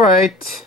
Alright.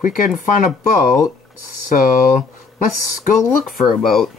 We can find a boat, so let's go look for a boat.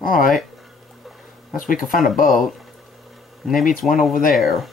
Alright. Unless we can find a boat. Maybe it's one over there.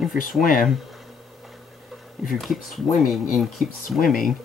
If you swim, if you keep swimming and keep swimming,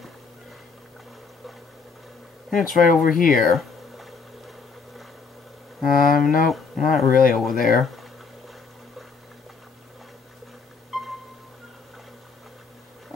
it's right over here. Um, nope, not really over there.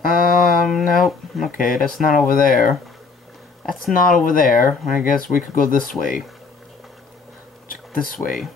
Um, nope. Okay, that's not over there. That's not over there. I guess we could go this way. Check this way.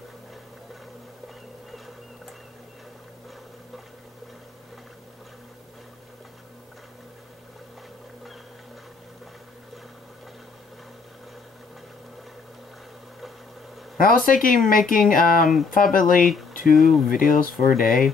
I was thinking making um probably two videos for a day.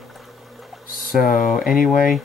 So anyway,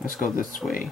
let's go this way.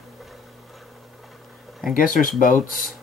I guess there's boats.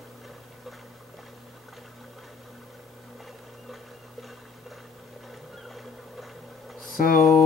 So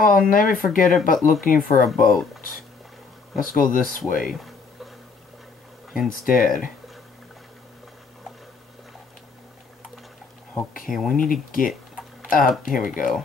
Oh, never forget it, but looking for a boat. Let's go this way. Instead. Okay, we need to get up. Here we go.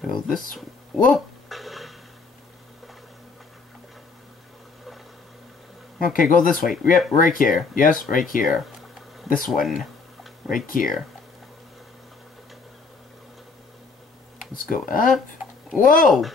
Go this. Whoa! Okay, go this way. Yep, right here. Yes, right here. This one. Right here. Let's go up. Whoa!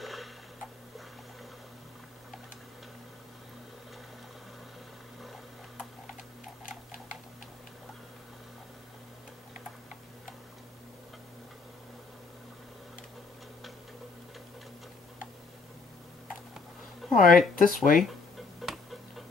Alright, this way.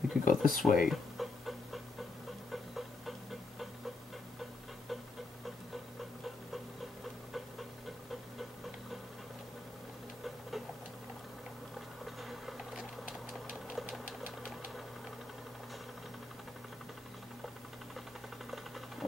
We could go this way.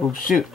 Oh shoot.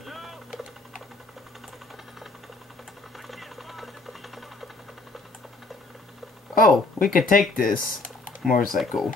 Oh, we could take this motorcycle.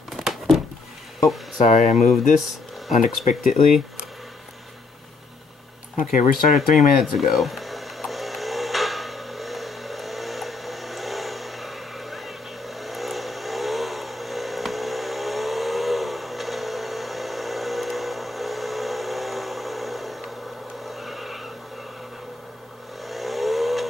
Oh, sorry, I moved this unexpectedly. Okay, we started three minutes ago.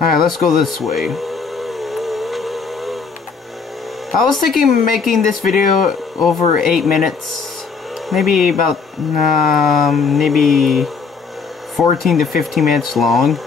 Alright, let's go this way. I was thinking making this video over 8 minutes. Maybe about, um, maybe 14 to 15 minutes long.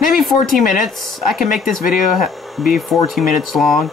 Maybe 14 minutes. I can make this video be 14 minutes long.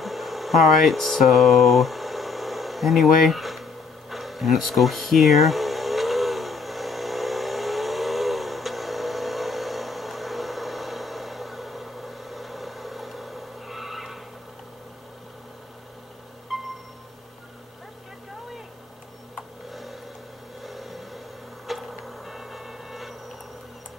Alright, so... Anyway. Let's go here.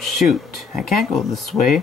Shoot, I can't go this way.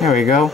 There we go.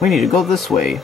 We need to go this way.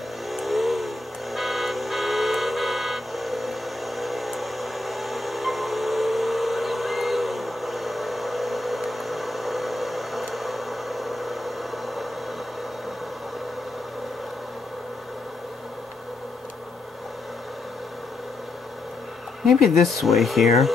Maybe this way here.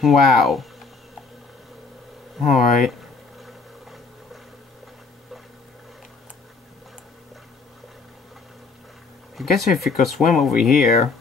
Wow. Alright. I guess if you could swim over here.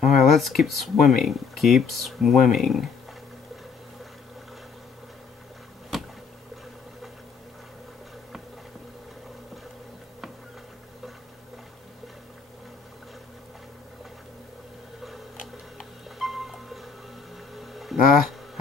Alright, let's keep swimming. Keep swimming.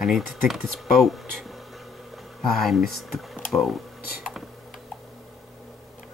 Need to take this boat. I missed the boat.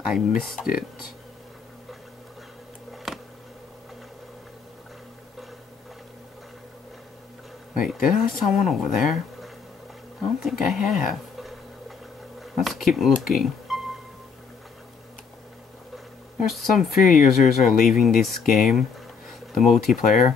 I missed it. Wait, did I saw one over there? I don't think I have. Let's keep looking. There's some few users are leaving this game, the multiplayer.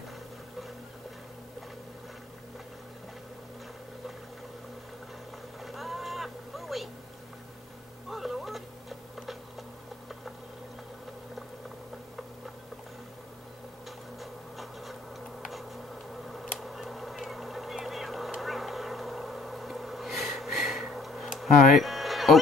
Alright. Oh,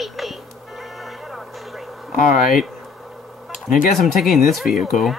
alright. I guess I'm taking this vehicle.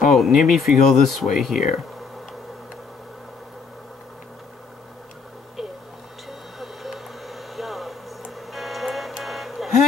Oh, maybe if you go this way here.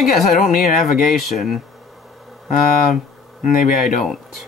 I guess I don't need navigation. Um, maybe I don't.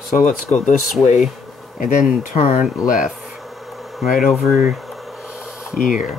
So let's go this way and then turn left. Right over here.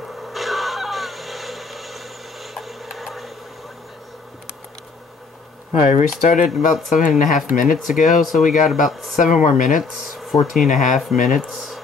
Alright, we started about seven and a half minutes ago, so we got about seven more minutes. Fourteen and a half minutes.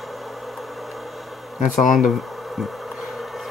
That's how long the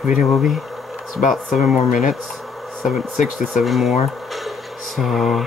video will be. It's about seven more minutes. Seven, six to seven more. So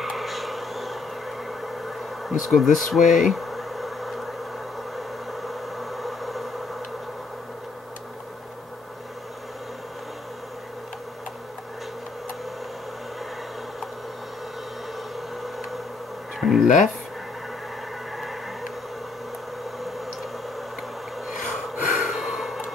let's go this way. Turn left.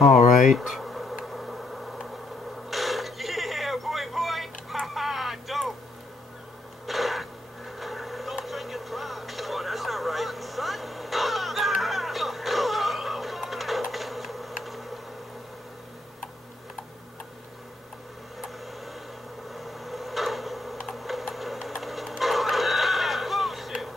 All right.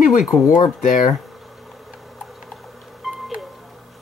Maybe we could warp there. In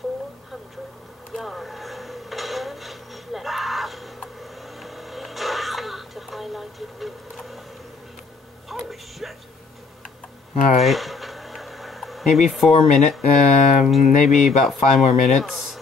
400 yards, turn left. Please proceed to highlighted route. Holy shit! Alright. Maybe four minutes, um, maybe about five more minutes.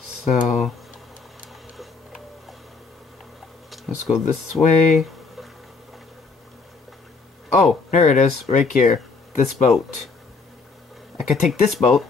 So, let's go this way. Oh, there it is, right here. This boat. I could take this boat.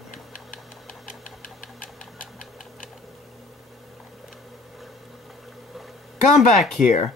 Come back here.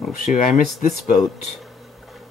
Oh shoot, I missed this boat.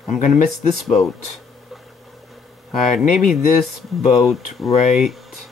I'm gonna miss this boat. Alright, maybe this boat right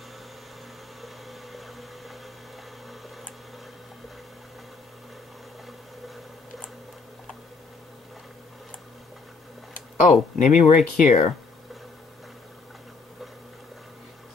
Oh, maybe right here.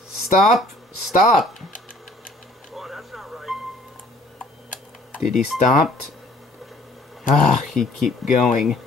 Stop! Stop! Oh, right. Did he stop? Ah, he keep going.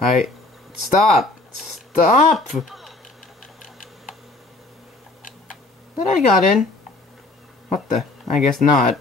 I Stop! Stop! That I got in. What the? I guess not.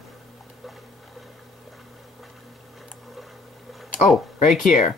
Oh, right here.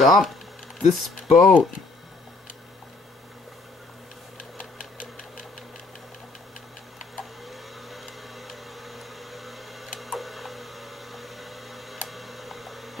Stop this boat.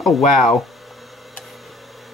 Oh wow.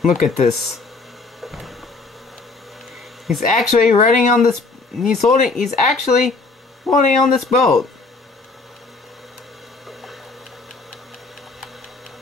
Look at this. He's actually riding on this he's holding he's actually holding on this boat.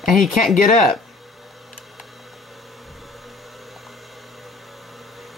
And he can't get up.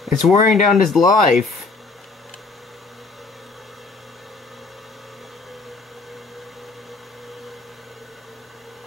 It's wearing down his life.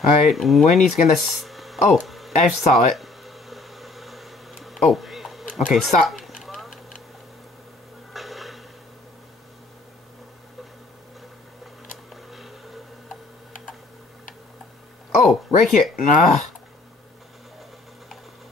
Alright, when he's gonna. Oh, I saw it. Oh, okay, stop. Oh, right here. Nah.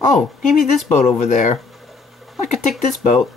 Oh, maybe this boat over there. I could take this boat.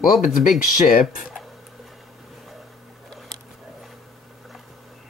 Well, it's a big ship.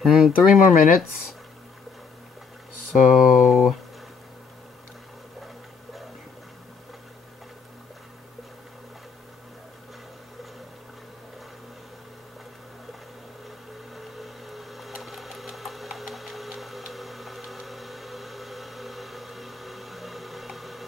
Hmm, three more minutes. So...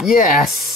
Yes!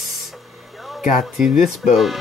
Got to this boat.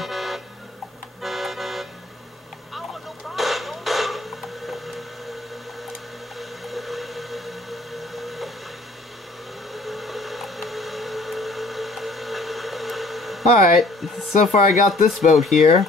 Alright, so far I got this boat here.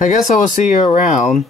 I guess I will see you around.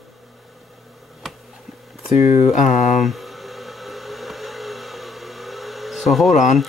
Through, um... So hold on.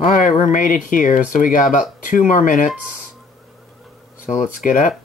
Alright, we made it here, so we got about two more minutes. So let's get up.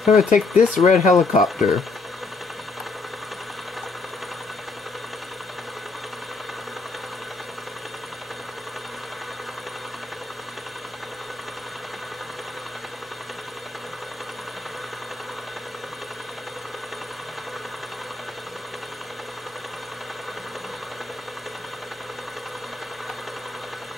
I'm gonna take this red helicopter.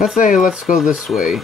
Let's say let's go this way.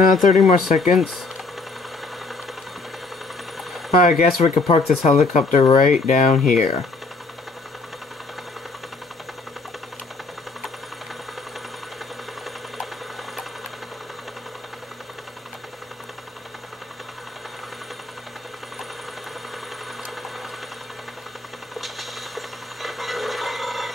No, 30 more seconds. I guess we could park this helicopter right down here.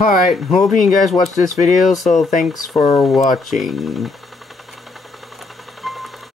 Alright, hoping you guys watched this video, so thanks for watching.